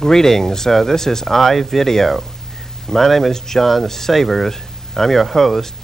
Greetings, uh, this is iVideo. My name is John Savers. I'm your host,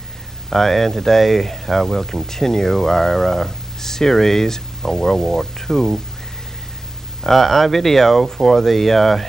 uh, and today uh, we'll continue our uh, series on World War II. Uh, iVideo for the uh,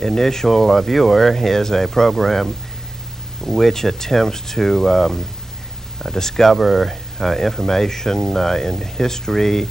initial viewer is a program which attempts to um, discover information in history,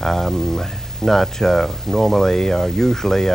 um, not normally or usually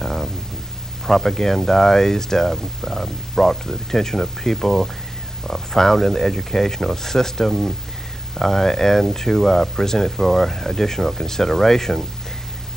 um, propagandized, um, um, brought to the attention of people, uh, found in the educational system, uh, and to uh, present it for additional consideration.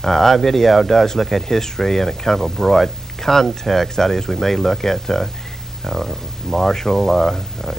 Uh, video does look at history in a kind of a broad context. That is, we may look at uh, uh, martial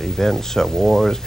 events, wars.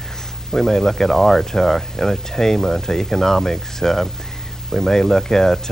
We may look at art, entertainment, economics. we may look at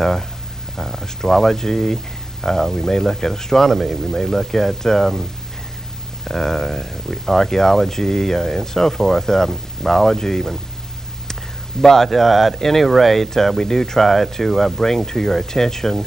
astrology, uh, we may look at astronomy. We may look at um, uh, archaeology uh, and so forth, um, biology even. But uh, at any rate, uh, we do try to uh, bring to your attention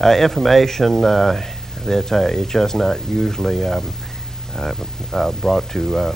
information that is just not usually um, brought to,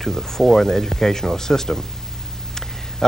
to the fore in the educational system.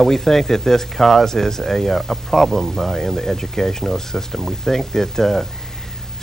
we think that this causes a, a problem in the educational system. We think that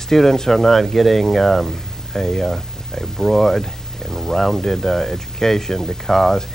students are not getting um, a, uh, a broad and rounded uh, education because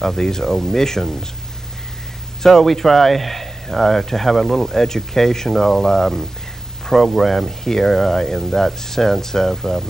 of these omissions. So we try uh, to have a little educational um, program here uh, in that sense of, um,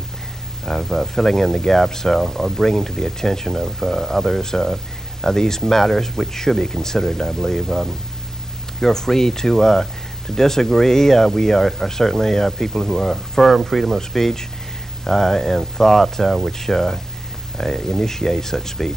of uh, filling in the gaps uh, or bringing to the attention of others these matters which should be considered, I believe. Um, you're free to to disagree. Uh, we are, are certainly uh, people who are firm freedom of speech uh, and thought uh, which uh, initiate such speech.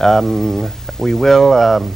Um, we will, um,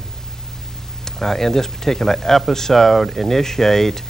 in this particular episode, initiate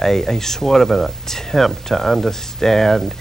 a, a sort of an attempt to understand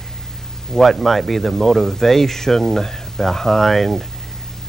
what might be the motivation behind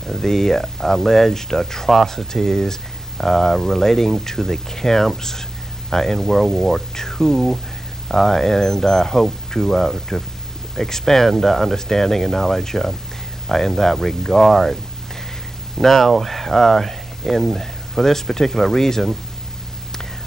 the alleged atrocities uh, relating to the camps in World War II uh, and uh, hope to, to expand understanding and knowledge in that regard. Now, in, for this particular reason,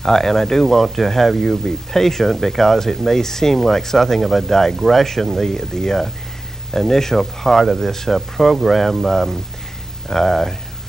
uh, and I do want to have you be patient because it may seem like something of a digression, the, the uh, initial part of this uh, program um,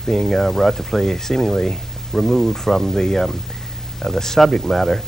being relatively, seemingly removed from the um, uh, the subject matter.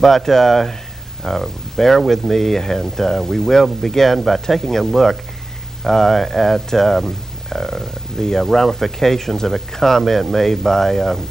But uh, uh, bear with me, and we will begin by taking a look at um, the ramifications of a comment made by um,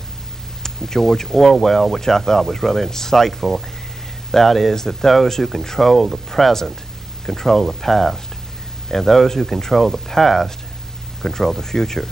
George Orwell, which I thought was really insightful. That is, that those who control the present control the past, and those who control the past control the future.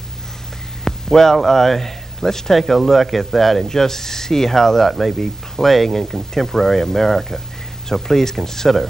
Well, uh, Let's take a look at that and just see how that may be playing in contemporary America. So please consider.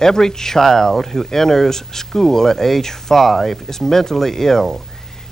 Every child who enters school at age five is mentally ill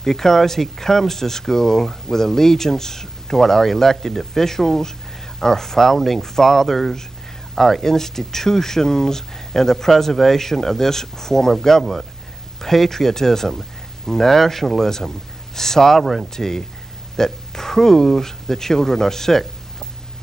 because he comes to school with allegiance toward our elected officials, our founding fathers, our institutions, and the preservation of this form of government. Patriotism, nationalism, sovereignty, that proves the children are sick.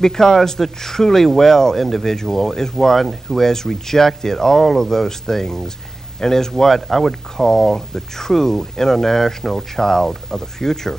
Because the truly well individual is one who has rejected all of those things and is what I would call the true international child of the future.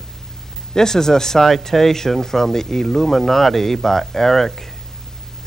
This is a citation from the Illuminati by Eric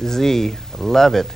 Z. Levitt,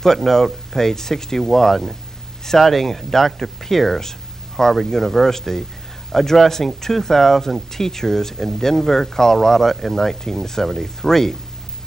footnote page 61, citing Dr. Pierce, Harvard University, addressing 2,000 teachers in Denver, Colorado in 1973.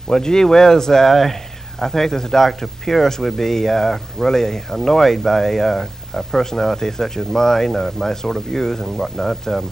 Well, gee whiz, uh, I think this Dr. Pierce would be uh, really annoyed by uh, a personality such as mine, uh, my sort of views and whatnot. Um,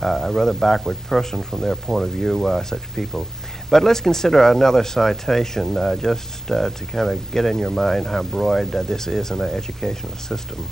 uh, a rather backward person from their point of view, uh, such people. But let's consider another citation just to kind of get in your mind how broad this is in our educational system.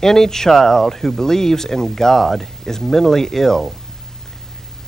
Any child who believes in God is mentally ill.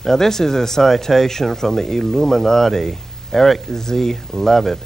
Now, this is a citation from the Illuminati, Eric Z. Levitt,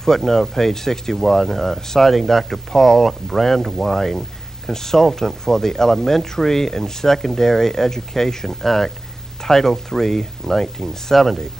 footnote, page 61, uh, citing Dr. Paul Brandwein, consultant for the Elementary and Secondary Education Act, Title III, 1970.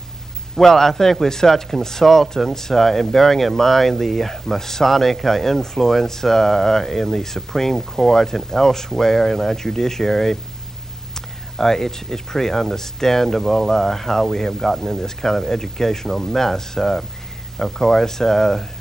Well, I think with such consultants, uh, and bearing in mind the Masonic uh, influence uh, in the Supreme Court and elsewhere in our judiciary, uh, it's, it's pretty understandable uh, how we have gotten in this kind of educational mess. Uh, of course,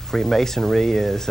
Freemasonry is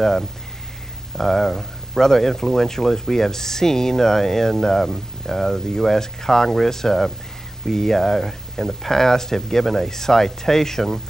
rather influential, as we have seen in um, the U.S. Congress. We, in the past, have given a citation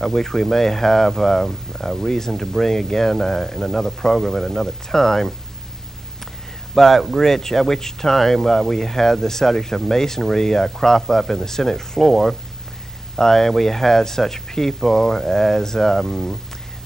uh, which we may have um, a reason to bring again uh, in another program at another time. But Rich, at which time uh, we had the subject of masonry uh, crop up in the Senate floor, uh, and we had such people as um,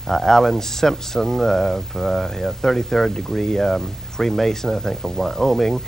uh, Alan Simpson, of uh, 33rd degree um, Freemason, I think from Wyoming.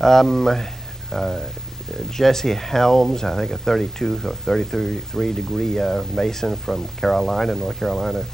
Um, uh, Jesse Helms, I think a 32 or 33 degree Mason from Carolina, North Carolina.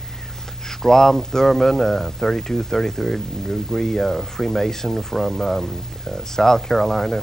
Strom Thurmond, a 32, 33 degree uh, Freemason from um, uh, South Carolina,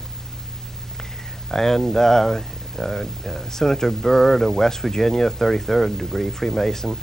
and uh, uh, Senator Byrd of West Virginia, 33rd degree Freemason.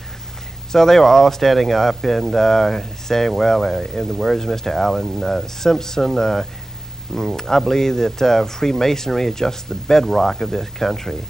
So they were all standing up and uh, saying, well, uh, in the words of Mr. Alan Simpson, I believe that Freemasonry is just the bedrock of this country.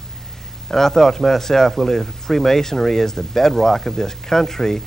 And I thought to myself, well, if Freemasonry is the bedrock of this country,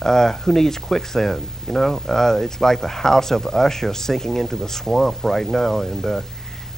uh, who needs quicksand? You know, uh, it's like the house of Usher sinking into the swamp right now. And uh,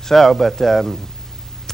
so, but um,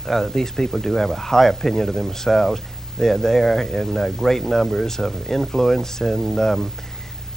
uh, these people do have a high opinion of themselves. They're there in uh, great numbers of influence, and um,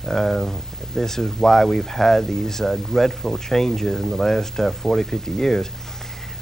uh, this is why we've had these uh, dreadful changes in the last uh, 40, 50 years.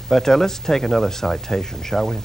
But uh, let's take another citation, shall we?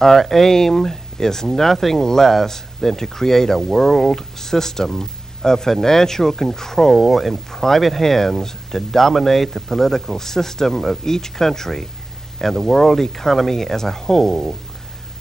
Our aim is nothing less than to create a world system of financial control in private hands to dominate the political system of each country and the world economy as a whole.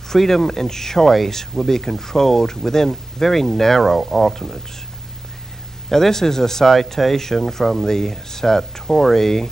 Freedom and choice will be controlled within very narrow alternates. Now, this is a citation from the Satori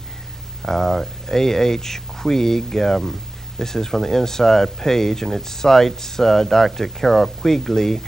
uh, A.H. Krieg. Um, this is from the inside page, and it cites uh, Dr. Carroll Quigley,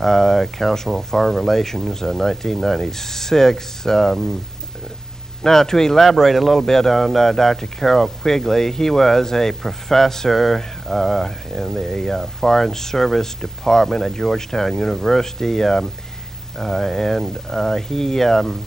uh, Council on Foreign Relations, uh, 1996. Um, now, to elaborate a little bit on uh, Dr. Carroll Quigley, he was a professor uh, in the uh, Foreign Service Department at Georgetown University, um, and he um,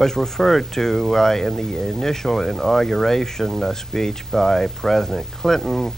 was referred to uh, in the initial inauguration uh, speech by President Clinton,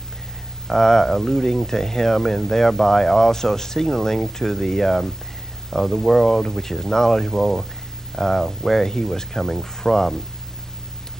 uh, alluding to him and thereby also signaling to the, um, the world, which is knowledgeable, uh, where he was coming from,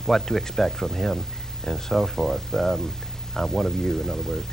what to expect from him, and so forth. Um, one of you, in other words.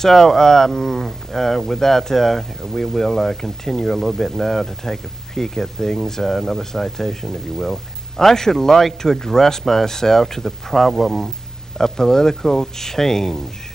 So um, uh, with that, uh, we will uh, continue a little bit now to take a peek at things, uh, another citation, if you will. I should like to address myself to the problem of political change.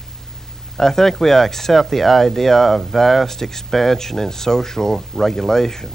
I think we accept the idea of vast expansion in social regulation.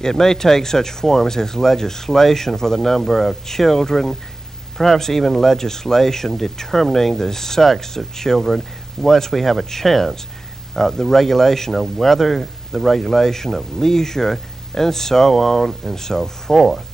It may take such forms as legislation for the number of children, perhaps even legislation determining the sex of children once we have a chance, uh, the regulation of weather, the regulation of leisure, and so on and so forth.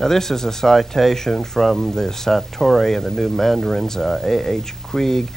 Now, this is a citation from the Satori and the New Mandarins, uh, A.H. Krieg,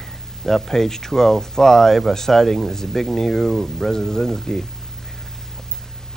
uh, page 205, uh, citing Zbigniew Brzezinski.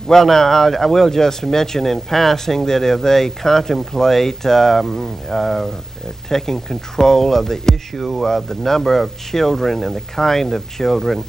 Well, now, I, I, will just mention in passing that if they contemplate um, uh, taking control of the issue of the number of children and the kind of children,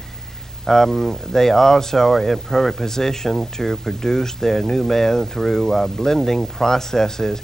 um, they also are in perfect position to produce their new man through uh, blending processes.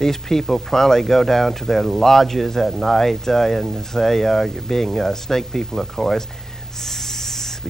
These people probably go down to their lodges at night uh, and say, uh, being uh, snake people, of course,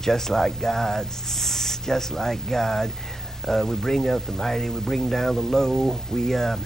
just like God just like God. Uh, we bring up the mighty, we bring down the low. We um,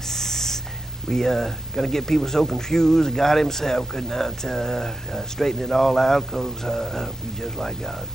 we uh, gonna get people so confused. God Himself could not uh, uh straighten it all out because uh, we just like God.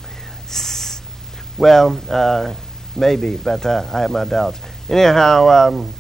Well, uh, maybe, but uh, I have my doubts. Anyhow, um,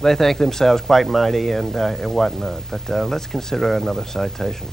they think themselves quite mighty and, uh, and whatnot. But uh, let's consider another citation.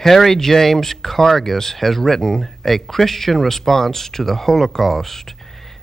Harry James Cargas has written A Christian Response to the Holocaust,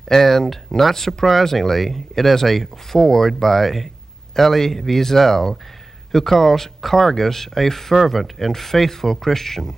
and not surprisingly, it is a foreword by Elie Wiesel, who calls Cargas a fervent and faithful Christian.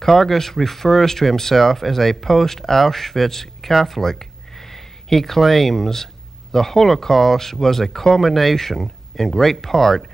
Cargas refers to himself as a post Auschwitz Catholic. He claims the Holocaust was a culmination, in great part,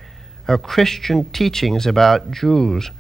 of Christian teachings about Jews,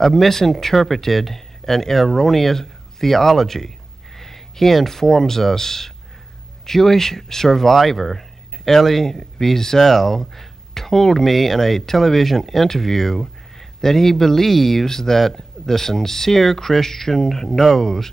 a misinterpreted and erroneous theology. He informs us Jewish survivor Elie Wiesel told me in a television interview that he believes that the sincere Christian knows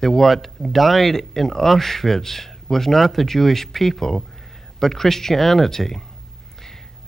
that what died in Auschwitz was not the Jewish people, but Christianity.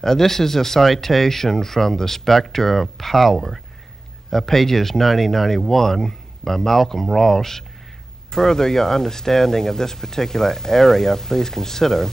Uh, this is a citation from The Specter of Power, uh, pages 90 91 by Malcolm Ross. Further your understanding of this particular area, please consider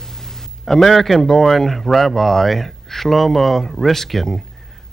American born Rabbi Shlomo Riskin,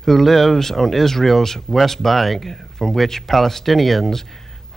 who lives on Israel's West Bank, from which Palestinians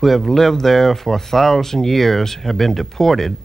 who have lived there for a thousand years have been deported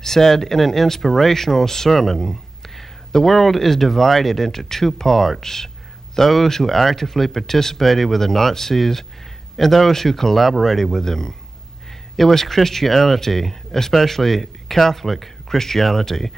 said in an inspirational sermon The world is divided into two parts those who actively participated with the Nazis and those who collaborated with them. It was Christianity, especially Catholic Christianity,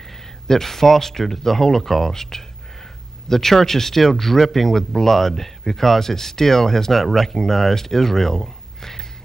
that fostered the Holocaust. The church is still dripping with blood because it still has not recognized Israel.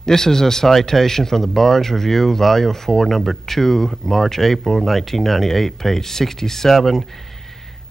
This is a citation from the Barnes Review, Volume 4, Number 2, March, April 1998, page 67,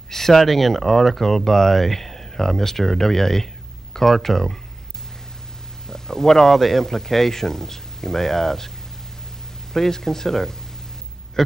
citing an article by Uh, Mr. W.A. Carto. What are the implications, you may ask? Please consider.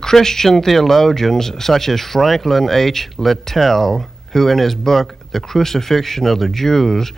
Christian theologians such as Franklin H. Littell, who in his book, The Crucifixion of the Jews,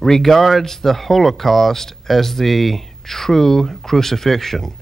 regards the Holocaust as the true crucifixion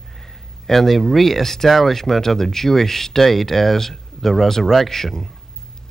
and the reestablishment of the Jewish state as the resurrection.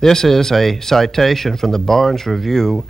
This is a citation from the Barnes Review,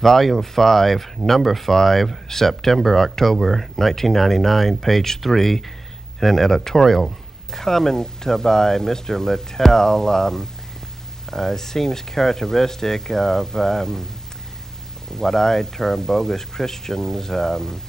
Volume 5, Number 5, September October 1999, page 3, in an editorial. Comment by Mr. Littell um, uh, seems characteristic of um, what I term bogus Christians. Um,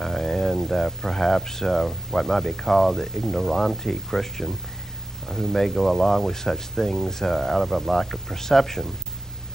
uh, and uh, perhaps uh, what might be called the ignoranti Christian, who may go along with such things out of a lack of perception.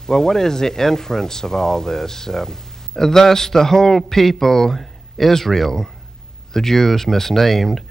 Well, what is the inference of all this? Um, Thus, the whole people, Israel, the Jews misnamed,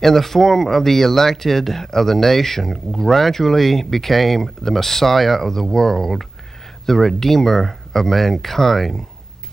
in the form of the elected of the nation, gradually became the Messiah of the world, the Redeemer of mankind.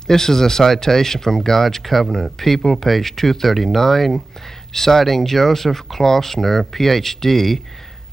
This is a citation from God's Covenant People, page 239, citing Joseph Klausner, PhD,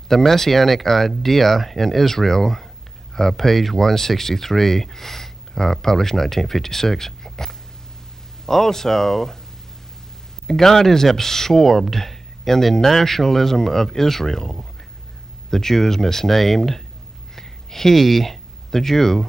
The Messianic Idea in Israel, uh, page 163, uh, published 1956. Also, God is absorbed in the nationalism of Israel, the Jews misnamed. He, the Jew,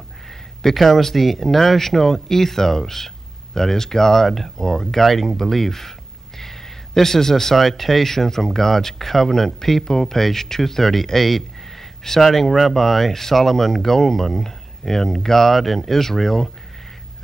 becomes the national ethos, that is, God or guiding belief. This is a citation from God's Covenant People, page 238, citing Rabbi Solomon Goldman in God and Israel,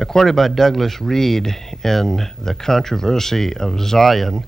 quoted by Douglas Reed in The Controversy of Zion,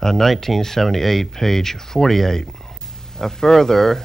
uh, 1978, page 48. Uh, further,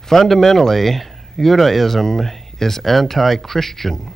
fundamentally, Judaism is anti Christian.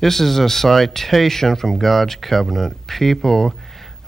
This is a citation from God's Covenant People, uh,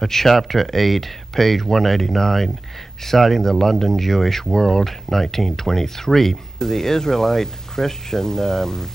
chapter 8, page 189, citing the London Jewish World, 1923. The Israelite Christian, um,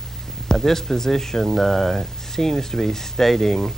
uh, this position uh, seems to be stating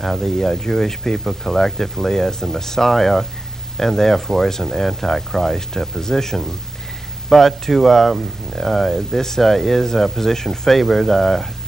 uh, the uh, Jewish people collectively as the Messiah and therefore as an antichrist uh, position. But to um, uh, this is a position favored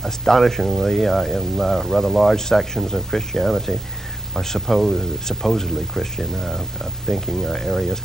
astonishingly in rather large sections of Christianity, or supposed, supposedly Christian uh, uh, thinking uh, areas.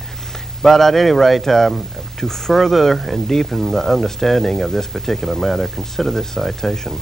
But at any rate, um, to further and deepen the understanding of this particular matter, consider this citation.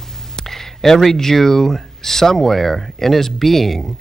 Every Jew somewhere in his being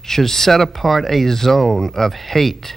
should set apart a zone of hate,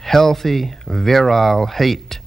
healthy, virile hate,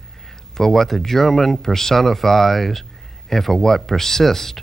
for what the German personifies and for what persists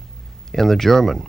in the German.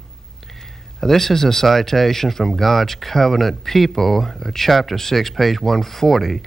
This is a citation from God's Covenant People, uh, chapter 6, page 140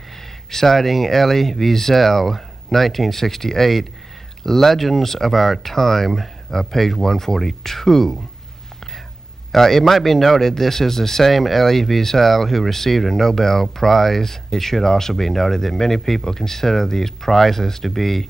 citing Elie Wiesel, 1968, Legends of Our Time, uh, page 142. Uh, it might be noted this is the same Elie Wiesel who received a Nobel Prize. It should also be noted that many people consider these prizes to be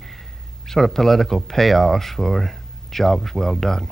sort of political payoffs for jobs well done.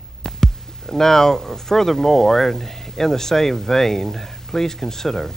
Now, furthermore, and in the same vein, please consider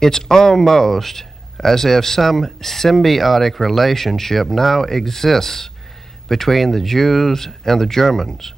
it's almost as if some symbiotic relationship now exists between the Jews and the Germans.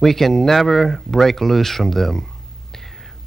We can never break loose from them.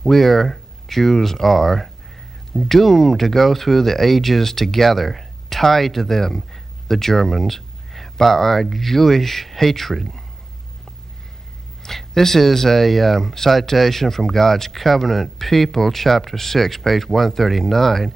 We're, Jews are, doomed to go through the ages together, tied to them, the Germans, by our Jewish hatred. This is a um, citation from God's Covenant People, chapter 6, page 139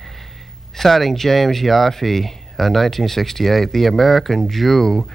citing James Yaffe, uh, 1968, The American Jew,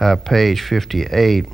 uh, page 58.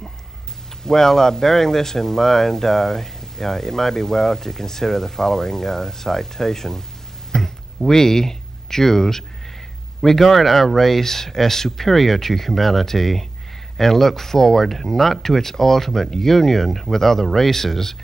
Well, uh, bearing this in mind, uh, uh, it might be well to consider the following uh, citation. We, Jews, regard our race as superior to humanity and look forward not to its ultimate union with other races,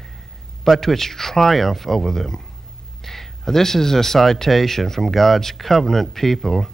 but to its triumph over them. This is a citation from God's Covenant People,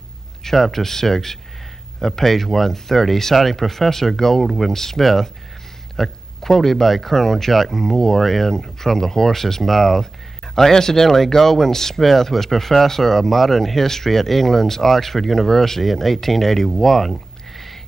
chapter 6, uh, page 130, citing Professor Goldwin Smith, uh, quoted by Colonel Jack Moore in From the Horse's Mouth. Uh, incidentally, Goldwin Smith was professor of modern history at England's Oxford University in 1881.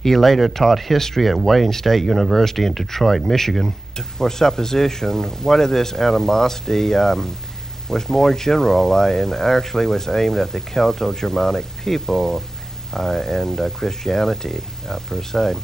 He later taught history at Wayne State University in Detroit, Michigan. For supposition, what is this animosity? Um, was more general uh, and actually was aimed at the Celto-Germanic people uh, and uh, Christianity uh, per se.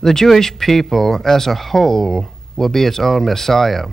The Jewish people as a whole will be its own Messiah.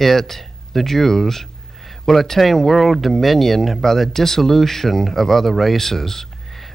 It, the Jews, will attain world dominion by the dissolution of other races,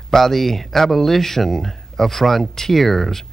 by the abolition of frontiers,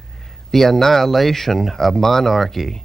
the annihilation of monarchy,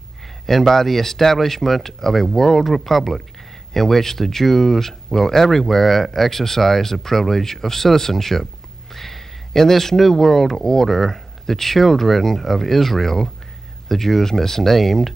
and by the establishment of a world republic in which the Jews will everywhere exercise the privilege of citizenship. In this New World Order, the children of Israel, the Jews misnamed,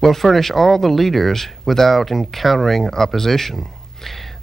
will furnish all the leaders without encountering opposition.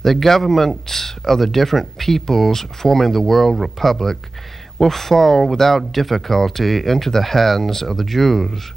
The governments of the different peoples forming the World Republic will fall without difficulty into the hands of the Jews.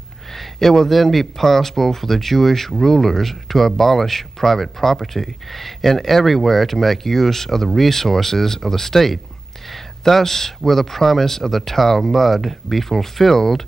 It will then be possible for the Jewish rulers to abolish private property and everywhere to make use of the resources of the state. Thus will the promise of the Talmud be fulfilled,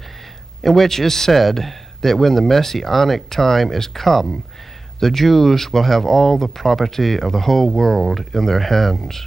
in which is said that when the Messianic time is come, the Jews will have all the property of the whole world in their hands.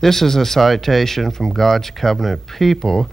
This is a citation from God's Covenant People,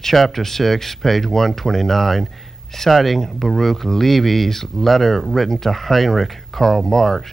chapter 6, page 129 citing Baruch Levy's letter written to Heinrich Karl Marx,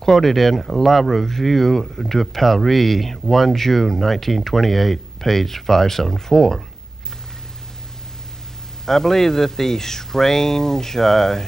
quoted in La Revue de Paris, 1 June 1928, page 574. I believe that the strange uh,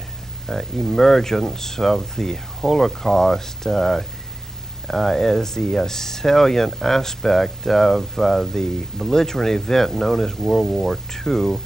uh, emergence of the Holocaust uh, as the uh, salient aspect of uh, the belligerent event known as World War II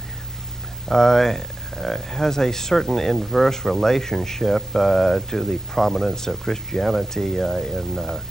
uh, has a certain inverse relationship uh, to the prominence of Christianity uh, in uh,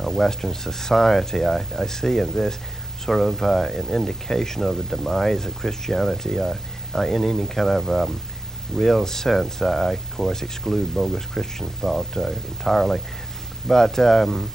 uh, Western society. I, I, see in this sort of an indication of the demise of Christianity in any kind of um, real sense. I, of course, exclude bogus Christian thought entirely. But um,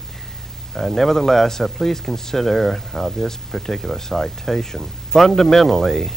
nevertheless, please consider this particular citation. Fundamentally,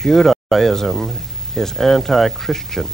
Judaism is anti Christian.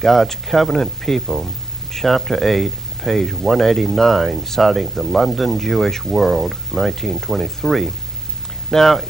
God's covenant people chapter 8, page 189, citing the London Jewish World, 1923. Now,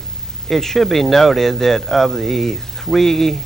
it should be noted that of the three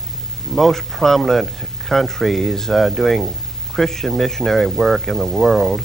most prominent countries uh, doing Christian missionary work in the world,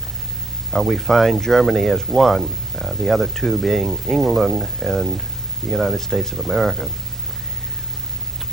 uh, we find Germany as one, uh, the other two being England and the United States of America.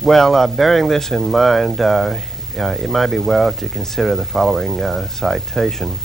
Well, uh, bearing this in mind, uh, uh, it might be well to consider the following citation.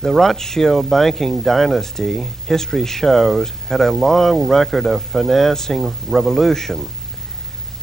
The Rothschild banking dynasty, history shows, had a long record of financing revolution.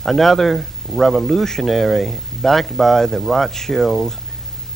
Another revolutionary backed by the Rothschilds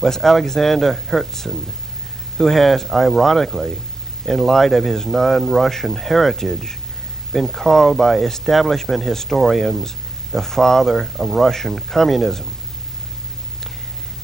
was Alexander Herzen, who has, ironically, in light of his non Russian heritage, been called by establishment historians the father of Russian communism.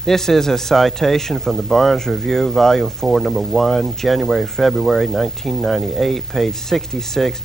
This is a citation from the Barnes Review, Volume 4, Number 1, January, February 1998, page 66,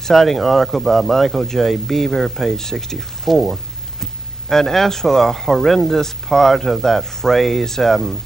citing article by Michael J. Beaver, page 64. And as for the horrendous part of that phrase, um,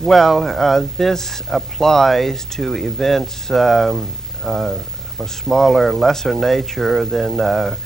well, uh, this applies to events um, uh, of a smaller, lesser nature than. Uh,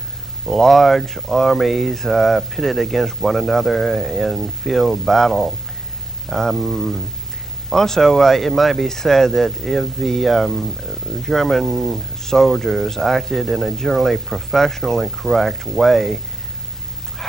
large armies uh, pitted against one another in field battle. Um, also, uh, it might be said that if the um, German soldiers acted in a generally professional and correct way,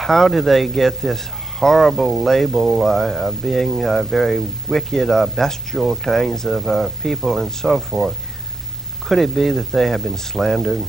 how do they get this horrible label uh, of being uh, very wicked, uh, bestial kinds of uh, people and so forth? Could it be that they have been slandered?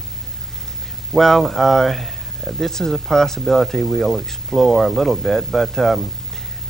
Well, uh, this is a possibility we'll explore a little bit, but um,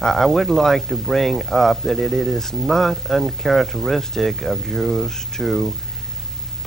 I would like to bring up that it, it is not uncharacteristic of Jews to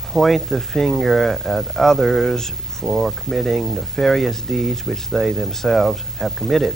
point the finger at others for committing nefarious deeds which they themselves have committed.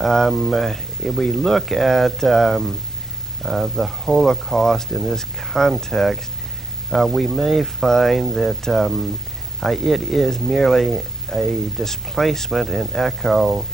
Um, if we look at um, uh, the Holocaust in this context, uh, we may find that um, uh, it is merely a displacement and echo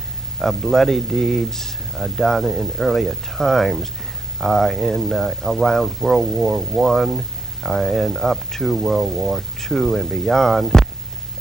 of bloody deeds uh, done in earlier times uh, in uh, around World War One uh, and up to World War II and beyond,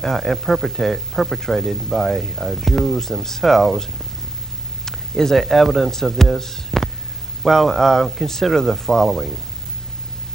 uh, and perpetrated by Jews themselves. Is there evidence of this? Well, consider the following.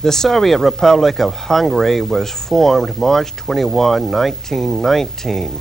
The Soviet Republic of Hungary was formed March 21, 1919.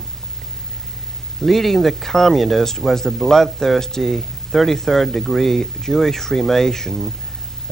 Leading the communists was the bloodthirsty 33rd degree Jewish Freemason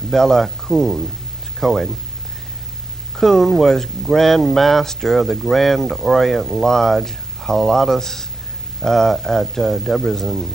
Bela Kun. Cohen. Kun was Grand Master of the Grand Orient Lodge, Haladas, uh, at uh, Debrecen.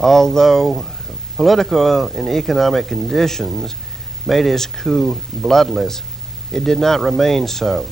Although political and economic conditions made his coup bloodless. It did not remain so.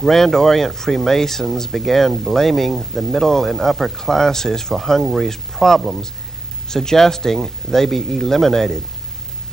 Grand Orient Freemasons began blaming the middle and upper classes for Hungary's problems, suggesting they be eliminated.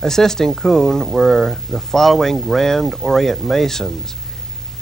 Assisting Kun were the following Grand Orient Masons.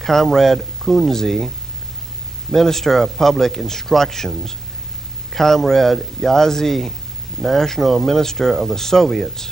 Comrade Kunze, Minister of Public Instructions, Comrade Yazi, National Minister of the Soviets,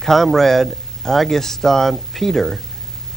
Comrade Augustin Peter,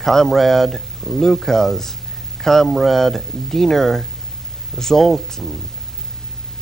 Comrade Lucas, Comrade Diener Zoltan,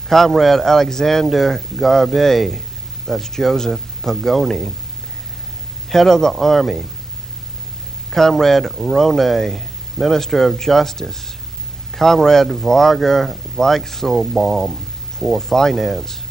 Comrade Alexander Garbe, that's Joseph Pogoni, head of the army, Comrade Rone, Minister of Justice, Comrade Varga Weichselbaum for Finance,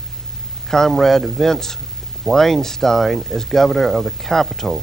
Comrade Vince Weinstein as governor of the capital,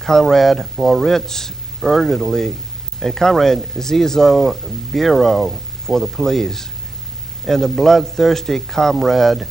Comrade Moritz Erdely, and Comrade Zizo Biro for the police, and the bloodthirsty Comrade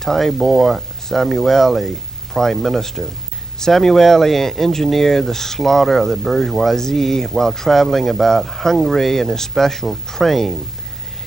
Tibor Szamuely, prime minister. Szamuely engineered the slaughter of the bourgeoisie while traveling about Hungary in a special train,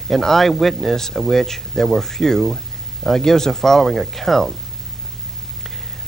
an eyewitness of which there were few, uh, gives the following account.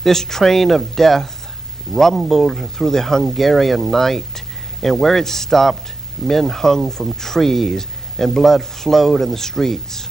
This train of death rumbled through the Hungarian night, and where it stopped, men hung from trees, and blood flowed in the streets.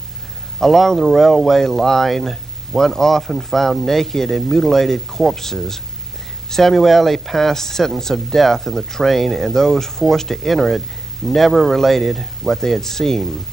Along the railway line, one often found naked and mutilated corpses. Szamuely passed sentence of death in the train, and those forced to enter it never related what they had seen.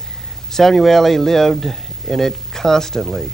Szamuely lived in it constantly.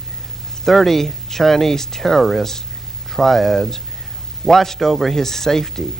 Thirty Chinese terrorists, triads, watched over his safety.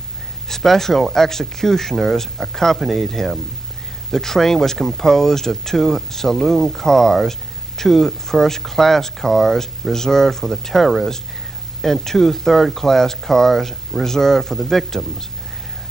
Special executioners accompanied him. The train was composed of two saloon cars, two first class cars reserved for the terrorists, and two third class cars reserved for the victims.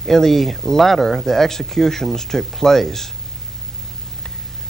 In the latter, the executions took place.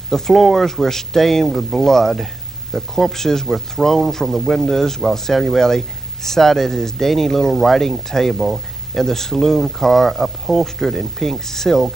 The floors were stained with blood. The corpses were thrown from the windows while Szamuely sat at his dainty little writing table in the saloon car upholstered in pink silk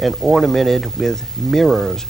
and ornamented with mirrors.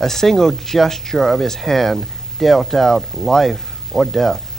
A single gesture of his hand dealt out life or death.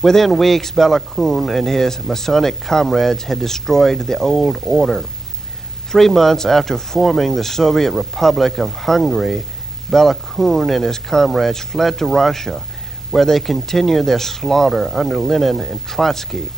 Within weeks, Bela Kun and his Masonic comrades had destroyed the old order. Three months after forming the Soviet Republic of Hungary, Bela Kun and his comrades fled to Russia, where they continued their slaughter under Lenin and Trotsky.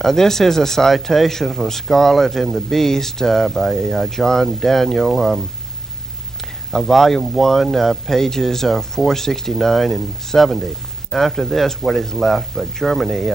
Uh, this is a citation from Scarlet and the Beast uh, by uh, John Daniel, um, uh, volume 1, uh, pages uh, 469 and 70. After this, what is left but Germany?